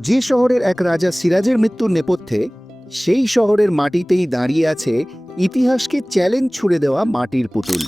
যে শহরের এক রাজা সিরাজের মৃত্যুর নেপথ্যে, সেই শহরের মাটিতেই দাঁড়িয়ে আছে ইতিহাসকে চ্যালেঞ্জ ছুড়ে দেওয়া মাটির পুতুল।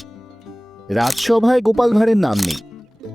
রাজসভায় গোপাল ভাঁড়ের নাম নেই।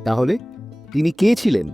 তাহলে তিনি কে ছিলেন?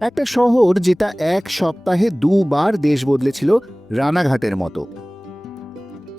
একটা শহর যেটা এক সপ্তাহে দুবার দেশ বদলেছিল রানাঘাটের মতো।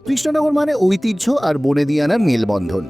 কৃষ্ণনগর মানে ঐতিহ্য আর বনেদিয়ানার মেলবন্ধন।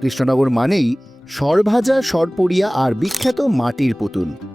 কৃষ্ণনগর মানেই সরভাজা, সরপড়িয়া আর বিখ্যাত মাটির পুতুল।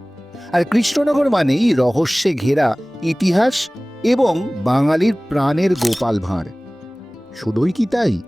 আর কৃষ্ণনগর মানেই রহস্যে ঘেরা ইতিহাস এবং বাঙালির প্রাণের গোপাল ভাঁড়। শুধুই কি তাই?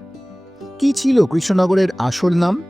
কি ছিল কৃষ্ণনগরের আসল নাম?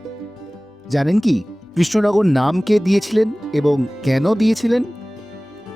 জানেন কি, কৃষ্ণনগর নাম কে দিয়েছিলেন এবং কেন দিয়েছিলেন?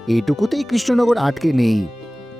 এইটুকুতেই কৃষ্ণনগর আটকে নেই।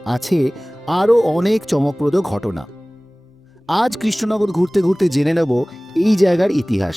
আছে আরও অনেক চমকপ্রদ ঘটনা। আজ কৃষ্ণনগর ঘুরতে ঘুরতে জেনে নেব এই জায়গার ইতিহাস।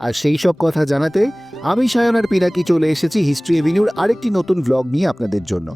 আর সেই সব কথা জানাতে আমি সায়নার পিনাকি চলে এসেছি হিস্ট্রি এভিনিউর আরেকটি নতুন ব্লগ নিয়ে আপনাদের জন্য।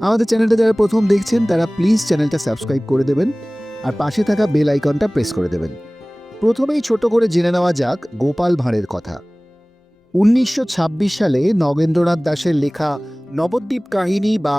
আমাদের চ্যানেলটা যারা প্রথম দেখছেন, তারা প্লিজ চ্যানেলটা সাবস্ক্রাইব করে দেবেন আর পাশে থাকা বেল আইকনটা প্রেস করে দেবেন। প্রথমেই ছোট করে জেনে নেওয়া যাক গোপাল ভাঁড়ের কথা। উনিশশো ছাব্বিশ সালে নগেন্দ্রনাথ দাসের লেখা নবদ্বীপ কাহিনী বা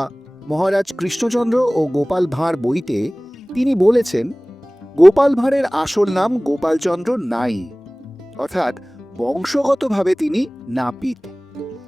মহারাজ কৃষ্ণচন্দ্র ও গোপাল ভাঁড় বইতে তিনি বলেছেন, গোপাল ভাঁড়ের আসল নাম গোপালচন্দ্র নাই অর্থাৎ বংশগতভাবে তিনি নাপিত।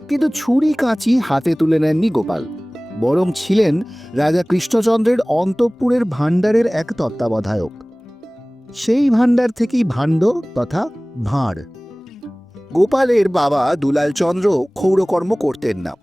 কিন্তু ছুরি কাঁচি হাতে তুলে নেননি গোপাল। বরং ছিলেন রাজা কৃষ্ণচন্দ্রের অন্তঃপুরের ভাণ্ডারের এক তত্ত্বাবধায়ক। সেই ভাণ্ডার থেকেই ভাণ্ড তথা ভাঁড়। গোপালের বাবা দুলাল চন্দ্র ক্ষৌরকর্ম করতেন না।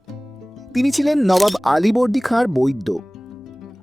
তিনি ছিলেন নবাব আলীবর্দী খাঁর বৈদ্য।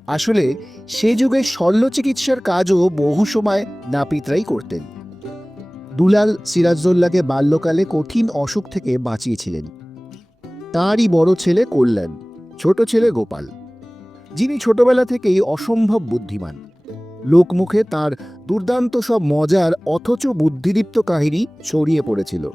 আসলে সে যুগে শল্য চিকিৎসার কাজও বহু সময় নাপিতরাই করতেন। দুলাল সিরাজদৌল্লাকে বাল্যকালে কঠিন অসুখ থেকে বাঁচিয়েছিলেন। তাঁরই বড় ছেলে কল্যাণ, ছোট ছেলে গোপাল। যিনি ছোটবেলা থেকেই অসম্ভব বুদ্ধিমান। লোকমুখে তার দুর্দান্ত সব মজার, অথচ বুদ্ধিদীপ্ত কাহিনী ছড়িয়ে পড়েছিল।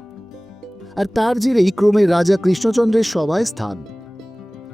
আর তার জেরেই ক্রমে রাজা কৃষ্ণচন্দ্রের সভায় স্থান।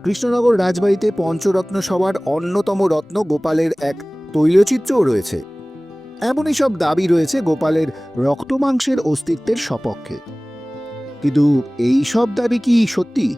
কৃষ্ণনগর রাজবাড়িতে পঞ্চরত্ন সভার অন্যতম রত্ন গোপালের এক তৈলচিত্রও রয়েছে। এমনই সব দাবি রয়েছে গোপালের রক্তমাংসের অস্তিত্বের সপক্ষে। কিন্তু এই সব দাবি কি সত্যি?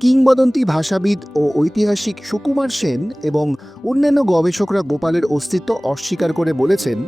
কিংবদন্তি ভাষাবিদ ও ঐতিহাসিক সুকুমার সেন এবং অন্যান্য গবেষকরা গোপালের অস্তিত্ব অস্বীকার করে বলেছেন,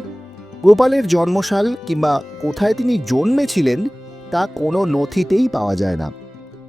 গোপালের জন্মসাল কিংবা কোথায় তিনি জন্মেছিলেন তা কোনো নথিতেই পাওয়া যায় না।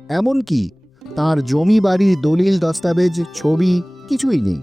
এমনকি তার জমি বাড়ির দলিল, দস্তাবেজ, ছবি কিছুই নেই।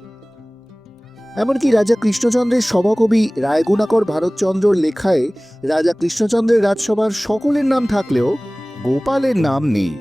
এমনকি রাজা কৃষ্ণচন্দ্রের সভাকবি রায়গুণাকর ভারতচন্দ্রর লেখায় রাজা কৃষ্ণচন্দ্রের রাজসভার সকলের নাম থাকলেও গোপালের নাম নেই।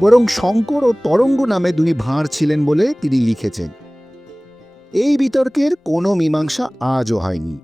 বরং শঙ্কর ও তরঙ্গ নামে দুই ভাঁড় ছিলেন বলে তিনি লিখেছেন। এই বিতর্কের কোনো মীমাংসা আজও হয়নি।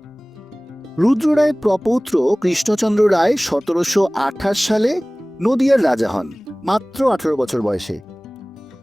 রুদ্ররায় প্রপৌত্র কৃষ্ণচন্দ্র রায় সতেরোশো আঠাশ সালে নদিয়ার রাজা হন, মাত্র আঠারো বছর বয়সে।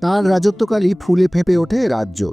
তার রাজত্বকালই ফুলে ফেঁপে ওঠে রাজ্য।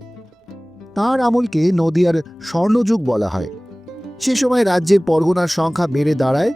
তার আমলকে নদিয়ার স্বর্ণযুগ বলা হয়। সে সময় রাজ্যের পরগনার সংখ্যা বেড়ে দাঁড়ায়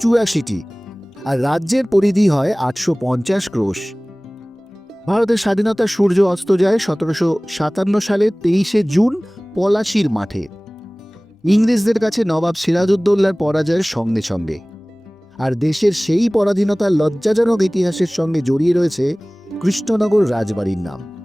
চুরাশিটি আর রাজ্যের পরিধি হয় আটশো পঞ্চাশ ক্রোশ। ভারতের স্বাধীনতার সূর্য অস্ত যায় সতেরোশো সাতান্ন সালে তেইশে জুন পলাশির মাঠে। ইংরেজদের কাছে নবাব সিরাজউদ্দৌলার পরাজয়ের সঙ্গে সঙ্গে। আর দেশের সেই পরাধীনতার লজ্জাজনক ইতিহাসের সঙ্গে জড়িয়ে রয়েছে কৃষ্ণনগর রাজবাড়ির নাম।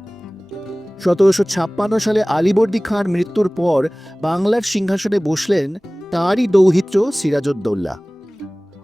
সতেরোশো ছাপ্পান্ন সালে আলিবর্দী খাঁর মৃত্যুর পর বাংলার সিংহাসনে বসলেন তাঁরই দৌহিত্র সিরাজউদ্দৌল্লা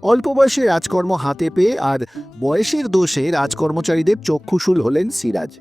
অল্প বয়সে রাজকর্ম হাতে পেয়ে আর বয়সের দোষে রাজকর্মচারীদের চক্ষুশূল হলেন সিরাজ।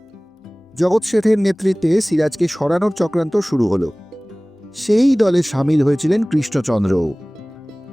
জগৎ শেঠের নেতৃত্বে সিরাজকে সরানোর চক্রান্ত শুরু হলো। সেই দলে সামিল হয়েছিলেন কৃষ্ণচন্দ্রও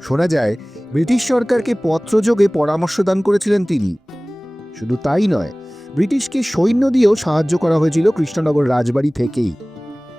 শোনা যায়, ব্রিটিশ সরকারকে পত্রযোগে পরামর্শ দান করেছিলেন তিনি। শুধু তাই নয় ব্রিটিশকে সৈন্য দিয়েও সাহায্য করা হয়েছিল কৃষ্ণনগর রাজবাড়ি থেকেই।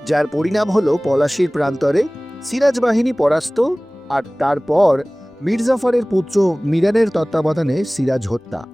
যার পরিণাম হলো পলাশির প্রান্তরে সিরাজ বাহিনী পরাস্ত আর তারপর মির্জাফরের পুত্র মিরানের তত্ত্বাবধানে সিরাজ হত্যা।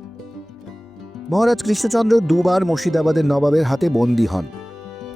মহারাজ কৃষ্ণচন্দ্র দুবার মুর্শিদাবাদের নবাবের হাতে বন্দী হন।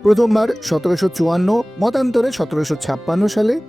প্রথমবার সতেরোশো চুয়ান্ন, মতান্তরে সতেরোশো ছাপ্পান্ন সালে,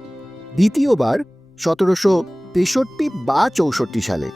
দ্বিতীয়বার সতেরোশো তেষট্টি বা চৌষট্টি সালে।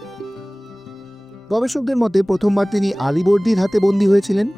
গবেষকদের মতে প্রথমবার তিনি আলিবর্দীর হাতে বন্দী হয়েছিলেন।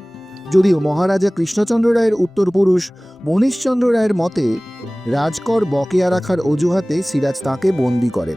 যদিও মহারাজা কৃষ্ণচন্দ্র রায়ের উত্তরপুরুষ মনীশচন্দ্র রায়ের মতে রাজকর বকেয়া রাখার অজুহাতে সিরাজ তাঁকে বন্দী করেন।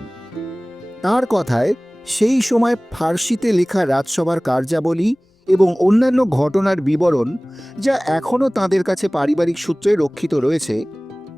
তার কথায়, সেই সময় ফার্সিতে লেখা রাজসভার কার্যাবলী এবং অন্যান্য ঘটনার বিবরণ যা এখনও তাদের কাছে পারিবারিক সূত্রে রক্ষিত রয়েছে,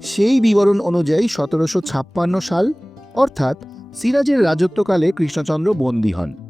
সেই বিবরণ অনুযায়ী সতেরোশো ছাপ্পান্ন সাল অর্থাৎ সিরাজের রাজত্বকালে কৃষ্ণচন্দ্র বন্দী হন।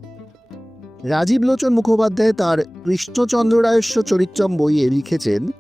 রাজীব লোচন মুখোপাধ্যায় তার কৃষ্ণচন্দ্র রায়স্ব চরিত্রম বইয়ে লিখেছেন,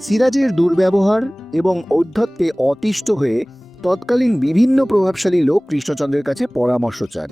সিরাজের দুর্ব্যবহার এবং ঔদ্ধত্যে অতিষ্ঠ হয়ে তৎকালীন বিভিন্ন প্রভাবশালী লোক কৃষ্ণচন্দ্রের কাছে পরামর্শ চান।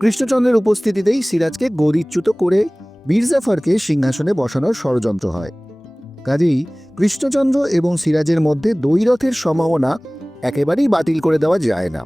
কৃষ্ণচন্দ্রের উপস্থিতিতেই সিরাজকে গদিচ্যুত করে মির্জাফরকে সিংহাসনে বসানোর ষড়যন্ত্র হয়। কাজেই কৃষ্ণচন্দ্র এবং সিরাজের মধ্যে দ্বৈরথের সম্ভাবনা একেবারেই বাতিল করে দেওয়া যায় না।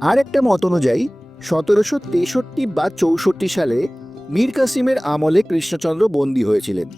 আর একটা মত অনুযায়ী সতেরোশো তেষট্টি বা চৌষট্টি সালে মীর কাসিমের আমলে কৃষ্ণচন্দ্র বন্দী হয়েছিলেন।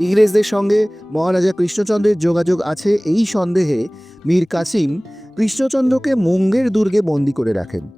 ইংরেজদের সঙ্গে মহারাজা কৃষ্ণচন্দ্রের যোগাযোগ আছে এই সন্দেহে মীর কাসিম কৃষ্ণচন্দ্রকে মুঙ্গের দুর্গে বন্দী করে রাখেন।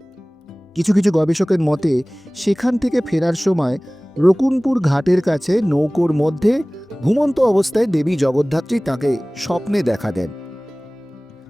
কিছু কিছু গবেষকের মতে, সেখান থেকে ফেরার সময় রকুনপুর ঘাটের কাছে নৌকোর মধ্যে ঘুমন্ত অবস্থায় দেবী জগদ্ধাত্রী তাকে স্বপ্নে দেখা দেন।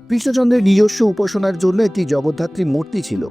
কৃষ্ণচন্দ্রের নিজস্ব উপাসনার জন্য একটি জগদ্ধাত্রী মূর্তি ছিল।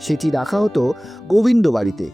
সেটি রাখা হতো গোবিন্দ বাড়িতে।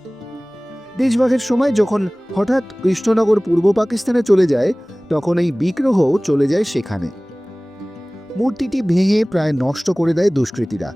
দেশভাগের সময় যখন হঠাৎ কৃষ্ণনগর পূর্ব পাকিস্তানে চলে যায়, তখন এই বিগ্রহ চলে যায় সেখানে। মূর্তিটি ভেঙে প্রায় নষ্ট করে দেয় দুষ্কৃতীরা।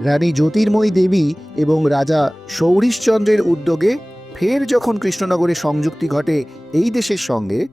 রানী জ্যোতির্ময়ী দেবী এবং রাজা সৌরিশচন্দ্রের উদ্যোগে ফের যখন কৃষ্ণনগরে সংযুক্তি ঘটে এই দেশের সঙ্গে,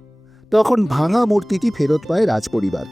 তখন ভাঙা মূর্তিটি ফেরত পায় রাজপরিবার।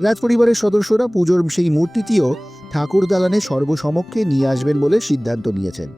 রাজপরিবারের সদস্যরা পুজোর সেই মূর্তিটিও ঠাকুর দালানে সর্বসমক্ষে নিয়ে আসবেন বলে সিদ্ধান্ত নিয়েছেন।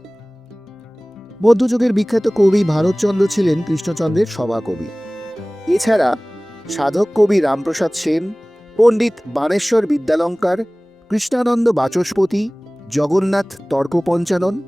মধ্যযুগের বিখ্যাত কবি ভারতচন্দ্র ছিলেন কৃষ্ণচন্দ্রের সভাকবি। এছাড়া সাধক কবি রামপ্রসাদ সেন, পণ্ডিত বানেশ্বর বিদ্যালঙ্কার, কৃষ্ণানন্দ বাচস্পতি, জগন্নাথ তর্ক পঞ্চানন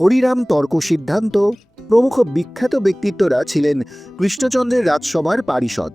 হরিরাম তর্ক সিদ্ধান্ত প্রমুখ বিখ্যাত ব্যক্তিত্বরা ছিলেন কৃষ্ণচন্দ্রের রাজসভার পারিষদ।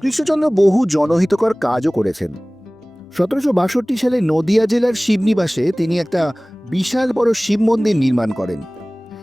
কৃষ্ণচন্দ্র বহু জনহিতকর কাজও করেছেন। সতেরোশো বাষট্টি সালে নদিয়া জেলার শিবনিবাসে তিনি একটা বিশাল বড় শিব মন্দির নির্মাণ করেন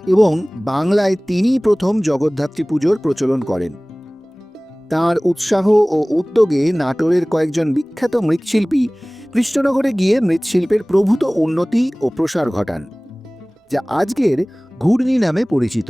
এবং বাংলায় তিনিই প্রথম জগদ্ধাত্রী পুজোর প্রচলন করেন। তার উৎসাহ ও উদ্যোগে নাটোরের কয়েকজন বিখ্যাত মৃৎশিল্পী কৃষ্ণনগরে গিয়ে মৃৎশিল্পের প্রভূত উন্নতি ও প্রসার ঘটান, যা আজকের ঘূর্ণি নামে পরিচিত।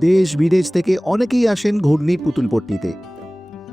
দেশ বিদেশ থেকে অনেকেই আসেন ঘূর্ণির পুতুলপট্টিতে।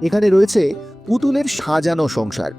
এখানে রয়েছে পুতুলের সাজানো সংসার।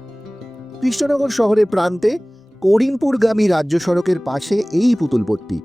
কৃষ্ণনগর শহরের প্রান্তে করিমপুরগামী রাজ্য সড়কের পাশে এই পুতুলপট্টি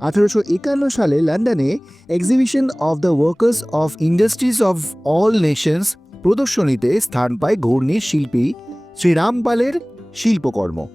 আঠারোশো একান্ন সালে লন্ডনে exhibition of the workers of industries of all nations প্রদর্শনীতে স্থান পায় ঘূর্ণির শিল্পী শ্রীরামপালের শিল্পকর্ম।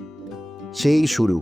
সেই শুরু।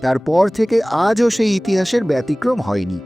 তারপর থেকে আজও সেই ইতিহাসের ব্যতিক্রম হয়নি।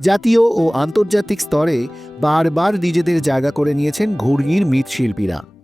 জাতীয় ও আন্তর্জাতিক স্তরে বারবার নিজেদের জায়গা করে নিয়েছেন ঘূর্ণির মৃৎশিল্পীরা।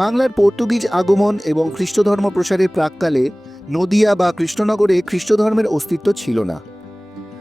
বাংলার পর্তুগিজ আগমন এবং খ্রিস্টধর্ম প্রসারের প্রাককালে নদিয়া বা কৃষ্ণনগরে খ্রিস্টধর্মের অস্তিত্ব ছিল না।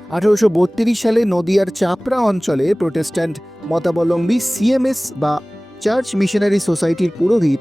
আঠারোশো বত্রিশ সালে নদিয়ার চাপড়া অঞ্চলে প্রোটেস্ট্যান্ট মতাবলম্বী সিএমএস বা চার্চ মিশনারি সোসাইটির পুরোহিত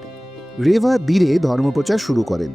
রেভা বীরে ধর্মপ্রচার শুরু করেন।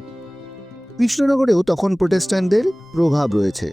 কৃষ্ণনগরেও তখন প্রোটেস্ট্যান্টদের প্রভাব রয়েছে।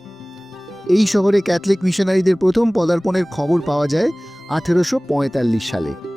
এই শহরে ক্যাথলিক মিশনারিদের প্রথম পদার্পণের খবর পাওয়া যায় আঠেরোশো পঁয়তাল্লিশ সালে।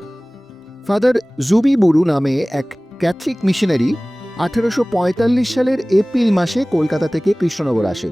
ফাদার জুবি বুরু নামে এক ক্যাথলিক মিশনারি আঠেরোশো পঁয়তাল্লিশ সালের এপ্রিল মাসে কলকাতা থেকে কৃষ্ণনগর আসেন।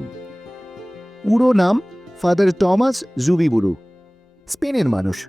পুরো নাম ফাদার টমাস জুবিবুরু স্পেনের মানুষ,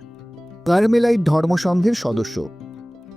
কার্মেলাইট ধর্মসংঘের সদস্য।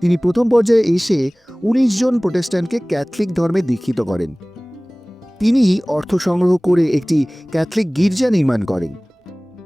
তিনি প্রথম পর্যায়ে এসে উনিশ জন প্রোটেস্ট্যান্টকে ক্যাথলিক ধর্মে দীক্ষিত করেন। তিনি অর্থ সংগ্রহ করে একটি ক্যাথলিক গির্জা নির্মাণ করেন।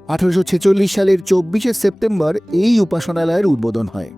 আঠারোশো ছেচল্লিশ সালের চব্বিশে সেপ্টেম্বর এই উপাসনালয়ের উদ্বোধন হয়।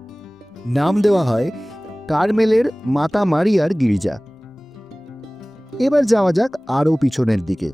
নাম দেওয়া হয় কার্মেলের মাতা মারিয়ার গির্জা। এবার যাওয়া যাক আরও পিছনের দিকে।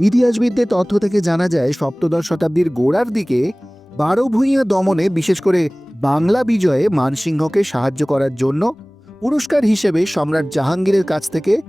ইতিহাসবিদদের তথ্য থেকে জানা যায়, সপ্তদশ শতাব্দীর গোড়ার দিকে বারো ভূঁইয়া দমনে বিশেষ করে বাংলা বিজয়ে মানসিংহকে সাহায্য করার জন্য পুরস্কার হিসেবে সম্রাট জাহাঙ্গীরের কাছ থেকে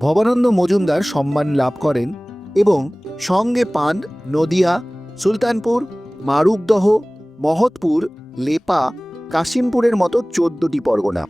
ভবানন্দ মজুমদার সম্মান লাভ করেন এবং সঙ্গে পান নদিয়া, সুলতানপুর মারুকদহ মহৎপুর, লেপা কাশিমপুরের মতো চোদ্দটি পরগনা।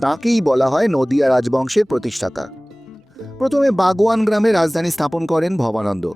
তাকেই বলা হয় নদিয়া রাজবংশের প্রতিষ্ঠাতা। প্রথমে বাগোয়ান গ্রামে রাজধানী স্থাপন করেন ভবানন্দ।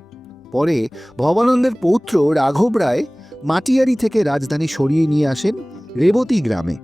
পরে ভবানন্দের পৌত্র রাঘব রায় মাটিয়ারি থেকে রাজধানী সরিয়ে নিয়ে আসেন রেবতী গ্রামে।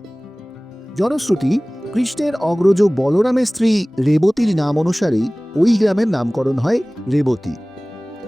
জনশ্রুতি, কৃষ্ণের অগ্রজ বলরামের স্ত্রী রেবতীর নাম অনুসারেই ওই গ্রামের নামকরণ হয় রেবতী।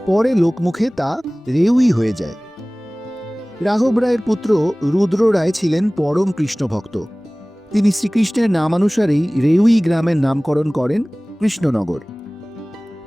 পরে লোকমুখে তা রেউই হয়ে যায়। রাঘব রায়ের পুত্র রুদ্র রায় ছিলেন পরম কৃষ্ণ ভক্ত। তিনি শ্রীকৃষ্ণের নামানুসারেই রেউই গ্রামের নামকরণ করেন কৃষ্ণনগর।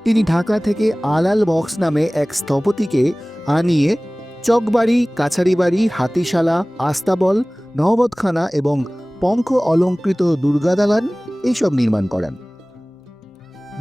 তিনি ঢাকা থেকে আলাল বক্স নামে এক স্থপতিকে আনিয়ে চকবাড়ি, কাছারিবাড়ি, হাতিশালা, আস্তাবল নহবতখানা এবং পঙ্খ অলঙ্কৃত দুর্গাদালান এইসব নির্মাণ করান।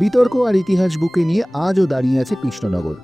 বিতর্ক আর ইতিহাস বুকে নিয়ে আজও দাঁড়িয়ে আছে কৃষ্ণনগর।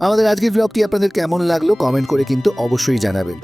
আমাদের আজকের ব্লগটি আপনাদের কেমন লাগল কমেন্ট করে কিন্তু অবশ্যই জানাবেন।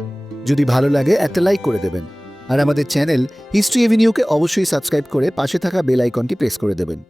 যদি ভালো লাগে, একটা লাইক করে দেবেন। আর আমাদের চ্যানেল হিস্ট্রি এভিনিউকে অবশ্যই সাবস্ক্রাইব করে পাশে থাকা বেল আইকনটি প্রেস করে দেবেন।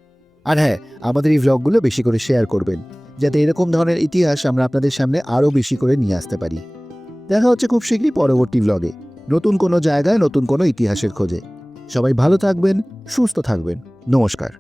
আর হ্যাঁ আমাদের এই ব্লগগুলো বেশি করে শেয়ার করবেন। যাতে এরকম ধরনের ইতিহাস আমরা আপনাদের সামনে আরও বেশি করে নিয়ে আসতে পারি। দেখা হচ্ছে খুব শীঘ্রই পরবর্তী ব্লগে নতুন কোনো জায়গায়, নতুন কোনো ইতিহাসের খোঁজে। সবাই ভালো থাকবেন, সুস্থ থাকবেন। নমস্কার।